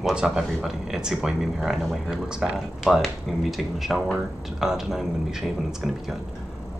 What's up, everybody? It's your boy Meme here. I know my hair looks bad, but I'm gonna be taking a shower uh, tonight. I'm gonna be shaving. It's gonna be good.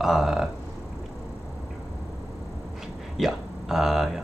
Uh, yeah, uh, yeah.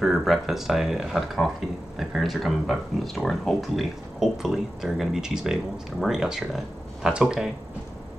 For breakfast, I had coffee. My parents are coming back from the store, and hopefully, hopefully, there are gonna be cheese bagels. There weren't yesterday. That's okay,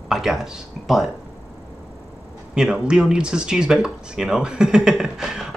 I guess. But you know, Leo needs his cheese bagels, you know?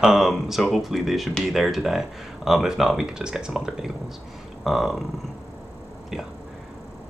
um, so hopefully they should be there today. Um, if not, we could just get some other bagels. Um, yeah.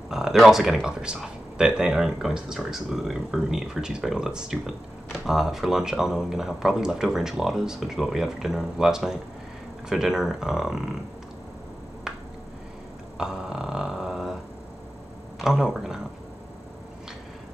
Uh, they're also getting other stuff. They, they aren't going to the store exclusively for meat for cheese bagels. That's stupid. Uh, for lunch, I don't know, I'm gonna have probably leftover enchiladas, which is what we had for dinner last night. For dinner, um, uh, oh no, we're gonna have.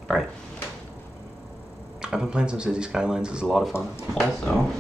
All right. I've been playing some Cities: Skylines. It's a lot of fun. Also,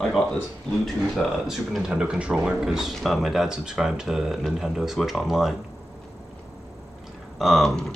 I got this Bluetooth uh, Super Nintendo controller because uh, my dad subscribed to Nintendo Switch Online. Um,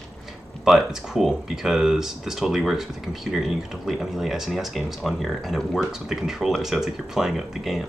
but it's cool because this totally works with the computer and you can totally emulate SNES games on here and it works with the controller so it's like you're playing out the game.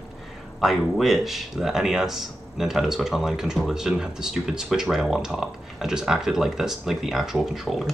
I wish that NES Nintendo Switch Online controllers didn't have the stupid switch rail on top and just acted like this, like the actual controller.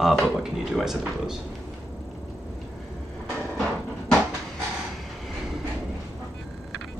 Uh, but what can you do, I suppose?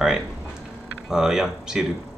All right. Uh, yeah. See you, dude.